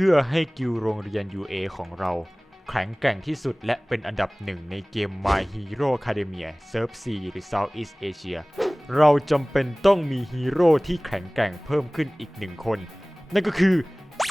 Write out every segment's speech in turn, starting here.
พื่อให้กิลโรงเรียน UA ของเรา แข็งแกร่งที่สุดและเป็นอันดับหนึ่งในเกม My Hero Academia Surf C หรือ Southeast Asia เราจำเป็นต้องมีฮีโร่ที่แข็งแกร่งเพิ่มขึ้นอีกหนึ่งคน นั่นก็คือ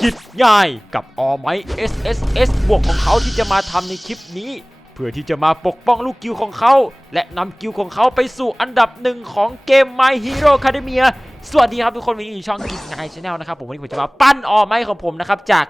กิจง่ายกับออไม SSS บวกของเขาที่จะมาทำในคลิปนี้ เพื่อที่จะมาปกป้องลูกกิลของเขา และนำกิลของเขาไปสู่อันดับหนึ่งของเกม My Hero Academia สวัสดีครับทุกคนวันนี้อยู่ช่องกิจง่ายชาแนลนะครับผมวันนี้ผมจะมาปั้นออไม้ของผมนะครับจาก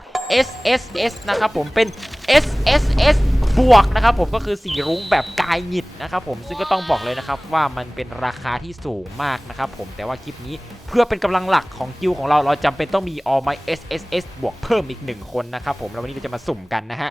SSS นะครับผมเป็น SSS บวกนะครับผมก็คือสีรุ้งแบบกายหงิดนะครับผมซึ่งก็ต้องบอกเลยนะครับว่ามันเป็นราคาที่สูงมากนะครับผมแต่ว่าคลิปนี้เพื่อเป็นกำลังหลักของกิลของเราเราจำเป็นต้องมี All My SSS บวกเพิ่มอีกหนึ่งคนนะครับผมแล้ววันนี้เราจะมาสุ่มกันนะฮะ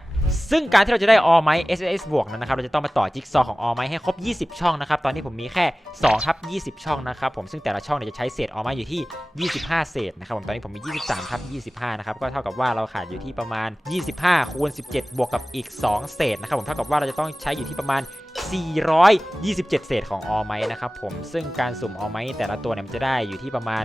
ซึ่งการที่เราจะได้ All My SSS บวกนั้นนะครับเราจะต้องมาต่อจิ๊กซอของ All My ให้ครบ 20 ช่องนะครับตอนนี้ผมมีแค่2ทับ20 ช่องนะครับผมซึ่งแต่ละช่องเนี่ยจะใช้เศษ All My อยู่ที่ 25 เศษนะครับผมตอนนี้ผมมี 23ทับ25นะครับก็เท่ากับว่าเราขาดอยู่ที่ประมาณ 25คูณ17 บวกกับอีก 2 เศษนะครับผมเท่ากับว่าเราจะต้องใช้อยู่ที่ประมาณ 427 เศษของออไมนะครับผมซึ่งการสุ่มออไมแต่ละตัวเนี่ยมันจะได้อยู่ที่ประมาณ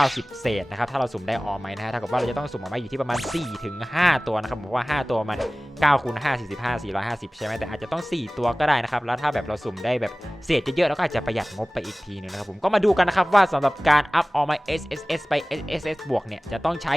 90 เศษนะครับถ้าเราสุ่มได้ออไมนะฮะเท่ากับว่าเราจะต้องสุ่มออไมอยู่ที่ประมาณ4ถึง5ตัวนะครับผมเพราะว่า 5 ตัวมัน9คูณ5 45 450 ใช่ไหมแต่อาจจะต้อง 4 ตัวก็ได้นะครับแล้วถ้าแบบเราสุ่มได้แบบเศษเยอะๆเราก็อาจจะประหยัดงบไปอีกทีนึงนะครับผมก็มาดูกันนะครับว่าสำหรับการอัพออไม SSS ไป SSS บวกเนี่ยจะต้องใช้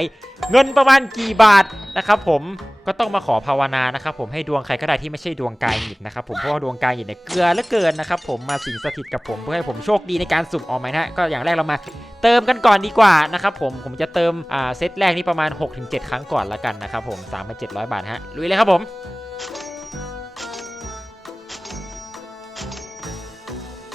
เงินประมาณกี่บาทนะครับผมก็ต้องมาขอภาวนานะครับผมให้ดวงใครก็ได้ที่ไม่ใช่ดวงกายหงิดนะครับผมเพราะว่าดวงกายหงิเนี่ยเกลือเหลือเกินนะครับผมมาสิงสถิตกับผมเพื่อให้ผมโชคดีในการสุ่มออกมานะฮะก็อย่างแรกเรามา เติมกันก่อนดีกว่านะครับผมผมจะเติมอ่าเซตแรกนี่ประมาณ 6-7 ครั้งก่อนละกันนะครับผม3,700 บาทฮะลุยเลยครับผม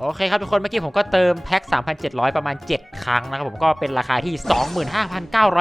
โอเคครับทุกคนเมื่อกี้ผมก็เติมแพ็ค 3,700 ประมาณ 7 ครั้งนะครับผมก็เป็นราคาที่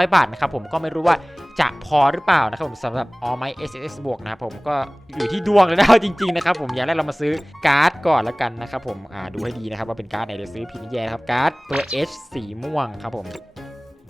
25,900 บาทนะครับผมก็ไม่รู้ว่า จะพอหรือเปล่านะครับผมสำหรับ All My SSS บวกนะครับผมก็อยู่ที่ดวงเลยนะจริงๆนะครับผมอย่างแรกเรามาซื้อการ์ดก่อนแล้วกันนะครับผมอ่าดูให้ดีนะครับว่าเป็นการ์ดไหนเดี๋ยวซื้อผิดนี่แย่ครับการ์ดตัว H สีม่วงครับผม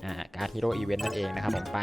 อ่าการ์ดฮีโร่อีเวนต์นั่นเองนะครับผมไป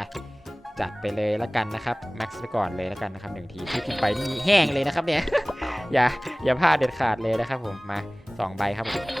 จัดไปเลยแล้วกันนะครับแม็กซ์ไปก่อนเลยแล้วกันนะครับหนึ่งทีที่ผิดไปนี่แห้งเลยนะครับเนี่ยอย่าอย่าพลาดเด็ดขาดเลยนะครับผมมาสองใบครับผม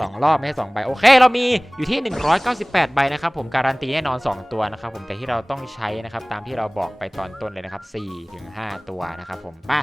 สองรอบไม่ใช่สองใบโอเค เรามีอยู่ที่ 198 ใบนะครับผมการันตีแน่นอน 2 ตัวนะครับผมแต่ที่เราต้องใช้นะครับตามที่เราบอกไปตอนต้นเลยนะครับ4ถึง5ตัวนะครับผมป่ะ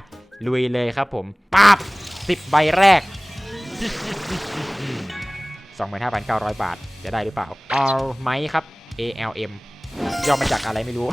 ลุยเลยครับผมปั๊บ10 ใบแรก 25,900 บาทจะได้หรือเปล่าเอาไหมครับ ALM ย่อมาจากอะไรไม่รู้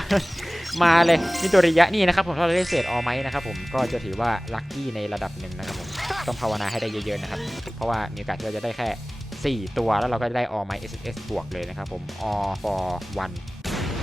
มาเลยนี่ตัวระยะนี่นะครับผมถ้าเราได้เศษออไหมนะครับผมก็จะถือว่าลัคกี้ในระดับหนึ่งนะครับผม ต้องภาวนาให้ได้เยอะๆนะครับ เพราะว่ามีโอกาสที่เราจะได้แค่ 4 ตัวแล้วเราก็จะได้ออไหม SSS บวกเลยนะครับผม all for one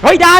เฮ้ย ได้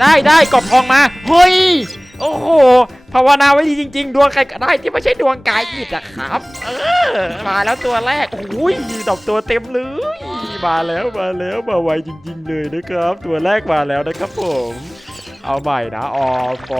ได้ได้กรอบทองมา เฮ้ย โอ้โหภาวนาไว้ดีจริง ๆ ดวงใครก็ได้ที่ไม่ใช่ดวงกายหยิดอะครับ เออ มาแล้วตัวแรก โอ้ยดอกตัวเต็มเลย มาแล้วมาแล้วมาไวจริง ๆ เลยนะครับ ตัวแรกมาแล้วนะครับผม เอาใหม่นะอป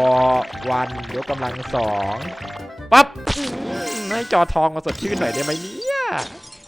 วันยกกำลังสองปั๊บ ให้จอทองมาสดชื่นหน่อยได้ไหมเนี่ย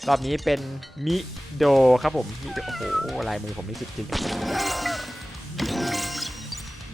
รอบนี้เป็นมิโดครับผมมิโดโอ้โหลายมือผมนี่สุดจริง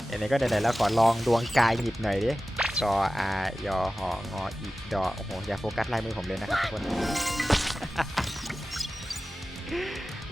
ไหนๆก็ไหนๆแล้วขอลองดวงกายหยิบหน่อยดิกออายอหองออีดอโอ้โหอย่าโฟกัสลายมือผมเลยนะครับทุกคน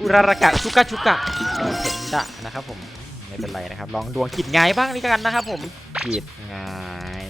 อุรารากะชุกะชุกะเห็นดะนะครับผมไม่เป็นไรนะครับ ลองดวงกิดไงายบ้างนี่กันนะครับผมกิดไงาย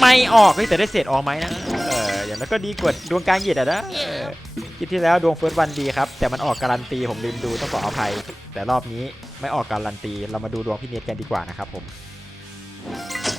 ไม่ออกเฮ้ยแต่ได้เศษออกไหมนะ อออย่างนั้นก็ดีกว่าดวงกลางหยิดอะนะเออคิดที่แล้วดวงเฟิร์สวันดีครับ แต่มันออกการันตีผมลืมดูต้องขออภัย แต่รอบนี้ไม่ออกการันตีเรามาดูดวงพี่เนตกันดีกว่านะครับผม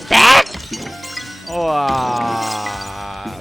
แจ๊กโอ้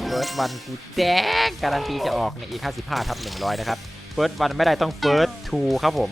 เฟิร์สวันกูแจ๊กการันตีจะออกในอีก55ทับ100 นะครับเฟิร์สวันไม่ได้ต้องเฟิร์สทูครับผม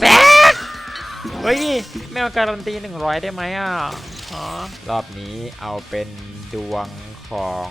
แจ๊กเฮ้ยไม่เอาการันตี 100 ได้ไหมอะฮะรอบนี้เอาเป็นดวงของ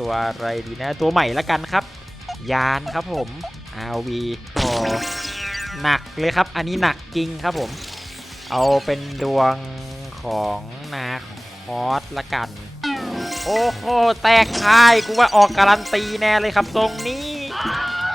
ตัวอะไรดีนะ ตัวใหม่ละกันครับ ยานครับผม RV พอหนักเลยครับ อันนี้หนักจริงครับผม เอาเป็นดวงของนาคอสละกัน โอ้โห แตกค่ายกูว่าออกการันตีแน่เลยครับ ตรงนี้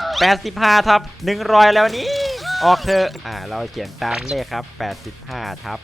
85ทับ100 แล้วนี้ ออกเถอะอ่าเราเขียนตามเลขครับ 85ทับ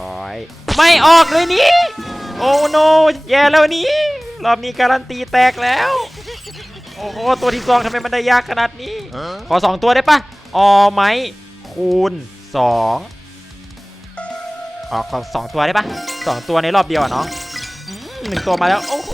100 ไม่ออกเลยนี้โอ้โนแย่แล้วนี้รอบนี้การันตีแตกแล้ว โอ้โหตัวที่สองทำไมมันได้ยากขนาดนี้ ขอ 2 ตัวได้ปะอไหมคูณ 2 ออกของสองตัวได้ปะสองตัวในรอบเดียวอะน้องอืมหนึ่งตัวมาแล้ว โอ้โห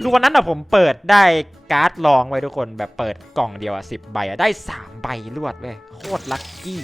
คือวันนั้นอะผมเปิดได้ การ์ดลองไว้ทุกคนแบบเปิดกล่องเดียวอะสิบใบอะได้3ใบรวดเว้ยโคตรลัคกี้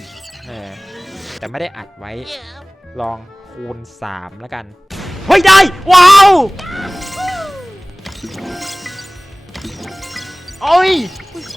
เออแต่ไม่ได้อัดไว้ลองคูณ3แล้วกัน เฮ้ย ได้ ว้าว โอ้ย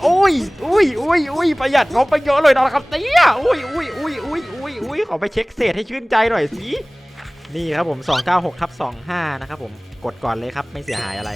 โอ้ยอุ้ยอุ้ยอุ้ยประหยัดงบไปเยอะเลยนะครับเนี่ยอุ้ยอุ้ยอุ้ยอุ้ยอุ้ยอุ้ยขอไปเช็คเศษให้ชื่นใจหน่อยสิ นี่ครับผม 296ทับ25 นะครับผม กดก่อนเลยครับ ไม่เสียหายอะไร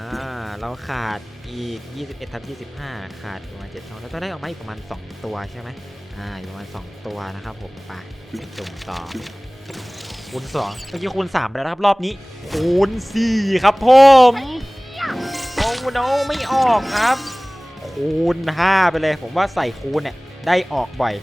อ่าเราขาดอีก 21ทับ25 ขาดประมาณ7ช่องแล้วก็ได้ออกมาอีกประมาณ 2 ตัวใช่ไหมอ่าอีกประมาณ 2 ตัวนะครับผมไปจุ่มต่อคูณ2เมื่อกี้คูณ3ไปแล้วนะครับรอบนี้คูณ4ครับผมโอ้โนไม่ออกครับ คูณ 5 ไปเลย ผมว่าใส่คูณเนี่ยได้ออกบ่อย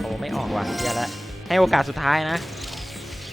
โอ้ไม่ออกว่ะเยอะแล้วให้โอกาสสุดท้ายนะ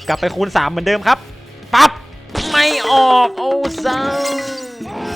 กลับไปคูณ 3 เหมือนเดิมครับ ไม่ออกโอ้เศร้า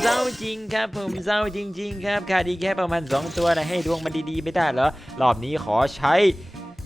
เศร้าจริงครับผมเศร้าจริง ๆ ครับขาดีแค่ประมาณ 2 ตัวนะให้ดวงมันดีๆ ไม่ได้เหรอรอบนี้ขอใช้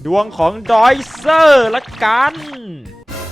ดวงของดอยเซอร์ละกัน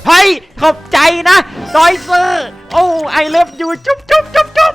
เฮ้ยขอบใจนะดอยเซอร์โอ้ไอเลิฟยูจุ๊บจุ๊บจุ๊บจุ๊บ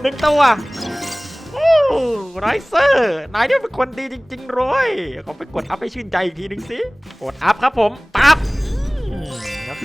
หนึ่งตัวโอ้ไรเซอร์นายเนี่ยเป็นคนดีจริงๆเลยขอไปกดอัพให้ชื่นใจอีกทีหนึงสิกดอัพครับผมปั๊บ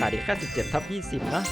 ขาดอีกแค่17ทับ20 นะ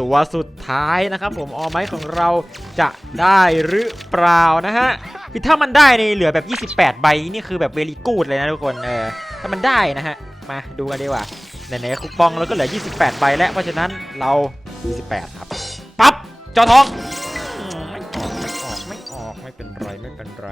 ตัวสุดท้ายนะครับผมออไม้ของเราจะได้หรือเปล่านะฮะคือถ้ามันได้ในเหลือแบบ 28 ใบนี่คือแบบเวลีกูดเลยนะทุกคนเออถ้ามันได้นะฮะ มาดูกันดีกว่าไหนๆคูปองเราก็เหลือ 28 ใบแล้วเพราะฉะนั้นเรา 28 ครับปั๊บจอทองอืมไม่ออกไม่ออกไม่ออกไม่เป็นไรไม่เป็นไร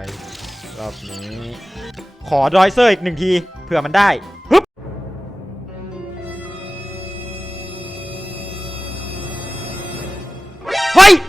รอบนี้ ขอดอยเซอร์อีกหนึ่งทีเผื่อมันได้ฮึบ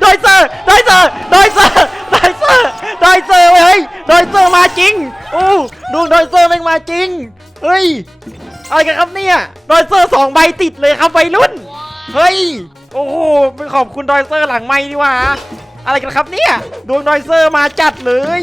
ดอยเซอร์ดอยเซอร์ดอยเซอร์ดอยเซอร์ดอยเซอร์เว้ยเฮ้ยดอยเซอร์มาจริงอู้ดวงดอยเซอร์แม่งมาจริงเฮ้ยอะไรกันครับเนี่ยดอยเซอร์สองใบติดเลยครับวัยรุ่นเฮ้ยโอ้โหไปขอบคุณดอยเซอร์หลังไม้ดีกว่าอะไรกันครับเนี่ยดวงดอยเซอร์มาจัดเลย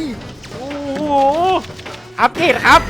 โอ้โหอัปเดตครับ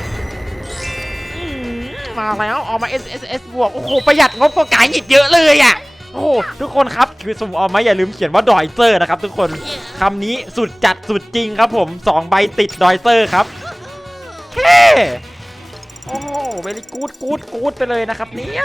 มาแล้วออกมา S S S บวกโอ้โหประหยัดงบกว่ากายหยิดเยอะเลยอะ โอ้โหทุกคนครับคือสมออกมอย่าลืมเขียนว่าดอยเซอร์นะครับทุกคนคำนี้สุดจัดสุดจริงครับผมสองใบติดดอยเซอร์ครับเฮ้โอ้โหเวลีกูดกูดกูดไปเลยนะครับเนี่ย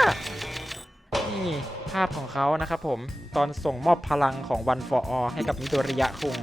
นี่ภาพของเขานะครับผมตอนส่งมอบพลังของวันฟอร์อให้กับมิโดริยะคุง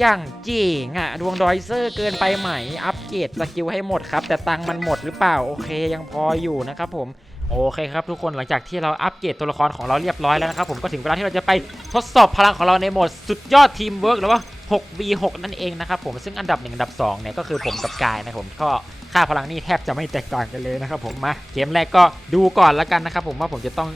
อย่างเจ๋งอะดวงดอยเซอร์เกินไปไหม อัปเกรดสกิลให้หมดครับ แต่ตังมันหมดหรือเปล่า โอเคยังพออยู่นะครับผม โอเคครับทุกคนหลังจากที่เราอัปเกรดตัวละครของเราเรียบร้อยแล้วนะครับผมก็ถึงเวลาที่เราจะไปทดสอบพลังของเราในโหมดสุดยอดทีมเวิร์กหรือว่า 6v6 นั่นเองนะครับผมซึ่งอันดับ1อันดับ2เนี่ยก็คือผมกับกายนะครับผมก็ค่าพลังนี่แทบจะไม่แตกต่างกันเลยนะครับผมมาเกมแรกก็ดูก่อนแล้วกันนะครับผมว่าผมจะต้อง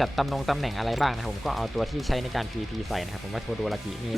จัดตำแหน่งตำแหน่งอะไรบ้างนะครับผมก็เอาตัวที่ใช้ในการ PVP ใส่นะครับผมว่าโทโดรากินี่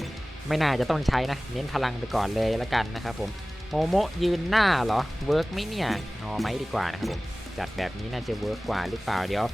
ไม่น่าจะต้องใช้นะเน้นพลังไปก่อนเลยแล้วกันนะครับผมโมโมยืนหน้าเหรอเวิร์กไหมเนี่ยอ๋อไหมดีกว่านะครับผม จัดแบบนี้น่าจะเวิร์กกว่าหรือเปล่าเดี๋ยว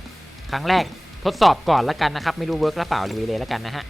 ครั้งแรกทดสอบก่อนแล้วกันนะครับไม่รู้เวิร์กหรือเปล่าลุยเลยแล้วกันนะฮะ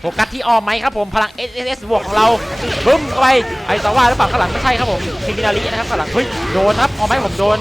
โฟกัสที่ออมไหมครับผมพลัง S S S บวกของเราบึ้มเข้าไปไอซาว่าหรือเปล่าข้างหลังไม่ใช่ครับผมเทมินารีนะครับข้างหลังเฮ้ยโดนครับออมไหมผมโดน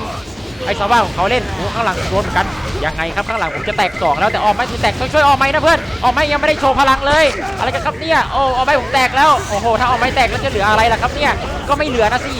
ไอซาว่าของเขาเล่นโอ้ข้างหลังโดนเหมือนกันยังไงครับข้างหลังผมจะแตกสองแล้วแต่ออมไหมคือแตกต้องช่วยออมไหมนะเพื่อนออมไหมยังไม่ได้โชว์พลังเลย อะไรกันครับเนี่ยโอ้ออมไหมผมแตกแล้วโอ้โหถ้าออมไหมแตกแล้วจะเหลืออะไรล่ะครับเนี่ยก็ไม่เหลือนะสิ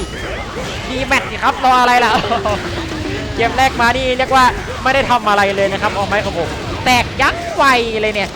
ดีแมทสิครับรออะไรล่ะเกมแรกมานี่เรียกว่าไม่ได้ทำอะไรเลยนะครับออกไม้ของผมแตกยักษ์ไฟเลยเนี่ย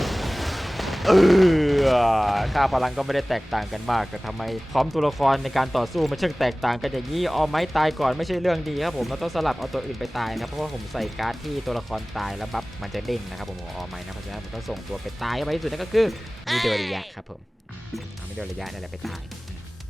เออค่าพลังก็ไม่ได้แตกต่างกันมากแต่ทำไมพร้อมตัวละครในการต่อสู้มันช่างแตกต่างกันอย่างนี้ออไม้ตายก่อนไม่ใช่เรื่องดีครับผมเราต้องสลับเอาตัวอื่นไปตายนะครับเพราะว่าผมใส่การ์ดที่ตัวละครตายแล้วบัฟมันจะเด้งนะครับผมออไม้นะเพราะฉะนั้นผมต้องส่งตัวไปตายไว้ที่สุดนั่นก็คือมิโดริยะครับผมมิโดริยะนี่แหละไปตาย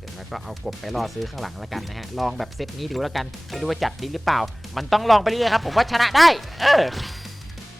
เสร็จแล้วก็เอากบไปล่อซื้อข้างหลังแล้วกันนะฮะ ลองแบบเซตนี้ดูแล้วกัน ไม่รู้ว่าจัดดีหรือเปล่า มันต้องลองไปเรื่อยครับ ผมว่าชนะได้ เออ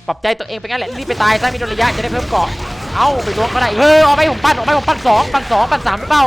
ปรับใจตัวเองไปงั้นแหละ รีบไปตายซะมีระยะจะได้เพิ่มเกาะ เอาไปโดนก็ได้ เฮ้ยออกไหมผมปั้นออกไหมผมปั้นสองปั้นสองปั้นสามหรือเปล่า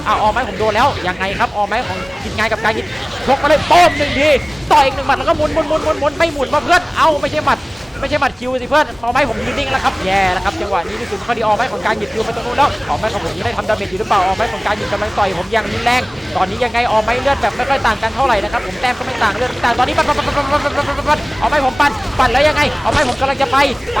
อ้าวออกไหมผมโดนแล้ว ยังไงครับ ออกไหมของกินงานกับการกินชกมาเลยป้มหนึ่งที ต่ออีกหนึ่งหมัดแล้วก็หมุนหมุนหมุนหมุนหมุนไม่หมุนมาเพื่อน เอาไม่ใช่หมัด ไม่ใช่บัดคิวสิเพื่อนออไม้ผมยืนนิ่งแล้วครับแย่แล้วครับจังหวะนี้รู้สึกเขาดีออไม้ของการหยิบคิวไปตรงนู้นแล้วออไม้ของผมได้ทำดาเมจอยู่หรือเปล่าออไม้ของการหยิบกำลังต่อยผมยังรุนแรงตอนนี้ยังไงออไม้เลือดแบบไม่ค่อยต่างกันเท่าไหร่นะครับผมแต้มก็ไม่ต่างเลือดแต่างตอนนี้ปัดปัดปัดปัดปัดปัดปัดออไม้ผมปัดปัดแล้วยังไงออไม้ผมกำลังจะไปไป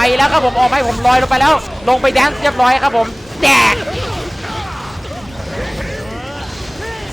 แล้วครับผมออไม้ผมลอยลงไปแล้ว ลงไปแดนซ์เรียบร้อยครับผมแดก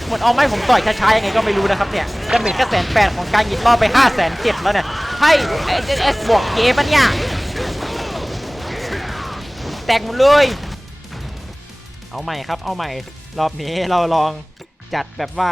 หมดเอาไม้ผมต่อยช้าๆยังไงก็ไม่รู้นะครับเนี่ยดาเมจแค่แสนแปดของการหยิบล่อไปห้าแสนเจ็ดแล้วเนี่ย ให้เอสเอสบวกเกมปะเนี่ย แตกหมดเลย เอาใหม่ครับ เอาใหม่ รอบนี้เราลองจัดแบบว่า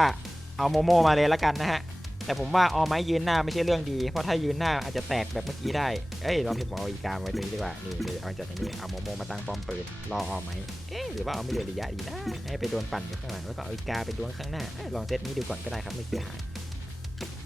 เอาโมโมมาเลยละกันนะฮะ แต่ผมว่าเอาไม้ยืนหน้าไม่ใช่เรื่องดี เพราะถ้ายืนหน้าอาจจะแตกแบบเมื่อกี้ได้ เอ้ยลองที่ผมเอาอีกาไว้ตรงนี้ดีกว่า นี่เดี๋ยเอาจัดอย่างนี้เอาโมโมมาตั้งป้อมปืน รอเอาไม้เอ๊ะหรือว่าเอาไม่เดือระยะดีนะ ให้ไปโดนปั่นอยู่ข้างหลังแล้วก็เอาอีกาไปโดนข้างหน้า ลองเซตนี้ดูก่อนก็ได้ครับไม่เสียหาย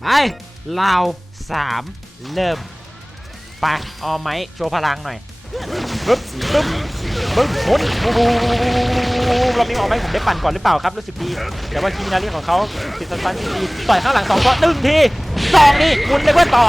ไปเราสามเริ่ม ไปออาไมโชว์พลังหน่อยปึ๊บปึ๊บปึ๊บหมุนบูบูรอบนี้เอาไมผมได้ปั่นก่อนหรือเปล่าครับรู้สึกดี แต่ว่าคีมนารีของเขาติดสั้นๆดี ต่อยข้างหลังสองตัวหนึ่งทีสองทีหมุนเลยเพื่อนต่อ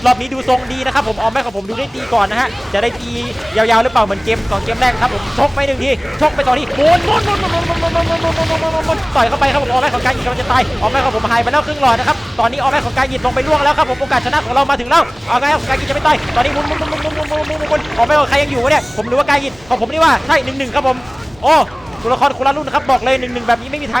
รอบนี้ดูทรงดีนะครับผมเอาไม้ของผมดูได้ตีก่อนนะฮะจะได้ตียาวๆหรือเปล่าเหมือนเกมสองเกมแรกครับผมชกไปหนึ่งทีชกไปสองทีหมุนหมุนหมุนหมุนหมุนหมุนหมุนหมุนหมุนหมุนหมุนต่อยเข้าไปครับผมเอาไม้ของการหยิบกำลังจะตายเอาไม้ของผมหายไปแล้วครึ่งหลอดนะครับตอนนี้เอาไม้ของการหยิบลงไปล่วงแล้วครับผมโอกาสชนะของเรามาถึงแล้วเอาไงของการหยิบจะไม่ตายตอนนี้หมุนหมุนหมุนหมุนหมุนหมุนหมุนหมุนหมุนเอาไม้ของใครยังอยู่เนี่ยผมรู้ว่าการหยิบของผมนี่ว่าใช่หนึ่งหนึ่งครับผมโอ้ ตัวละครคนละรุ่นนะครับบอกเลยหนึ่งหนึ่งแบบนี้ไม่มีทาง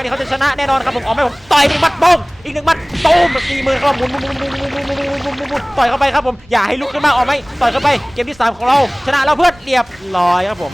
ที่เขาจะชนะแน่นอนครับผมเอาไม้ผมต่อยหนึ่งมัดโป้งอีกหนึ่งมัดตูมสี่หมื่นครับหมุนหมุนหมุนหมุนหมุนหมุนหมุนหมุนหมุนหมุนหมุนต่อยเข้าไปครับผมอย่าให้ลุกขึ้นมาออกไหมต่อยเข้าไปเกมที่สามของเราชนะแล้วเพื่อนเรียบร้อยครับผม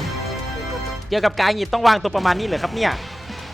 เกี่ยวกับการหยิบต้องวางตัวประมาณนี้เลยครับเนี่ย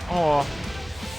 โอ้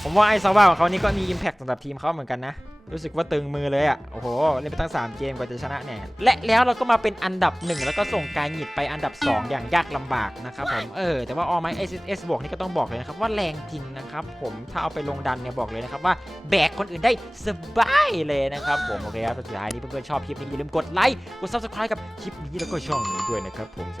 ผมว่าไอ้ซาว่าของเขานี่ก็มี Impact สำหรับทีมเขาเหมือนกันนะ รู้สึกว่าตึงมือเลยอะ โอ้โห เล่นไปตั้ง 3 เกมกว่าจะชนะแน่และแล้วเราก็มาเป็นอันดับ 1 แล้วก็ส่งการหิบไปอันดับ 2 อย่างยากลำบากนะครับผม เออ แต่ว่าออไม้ SSS บวกนี่ก็ต้องบอกเลยนะครับ ว่าแรงจริงนะครับผม ถ้าเอาไปลงดันเนี่ยบอกเลยนะครับว่าแบกคนอื่นได้สบายเลยนะครับผม โอเคครับสุดท้ายนี้เพื่อนๆชอบคลิปนี้อย่าลืมกดไลค์ กด subscribe กับคลิปนี้แล้วก็ช่องนี้ด้วยนะครับผมส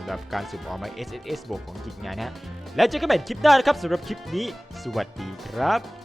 ำหรับการสุ่มออไม้ SSS บวกของจริงงานนะ แล้วเจอกันใหม่คลิปหน้านะครับสำหรับคลิปนี้ สวัสดีครับ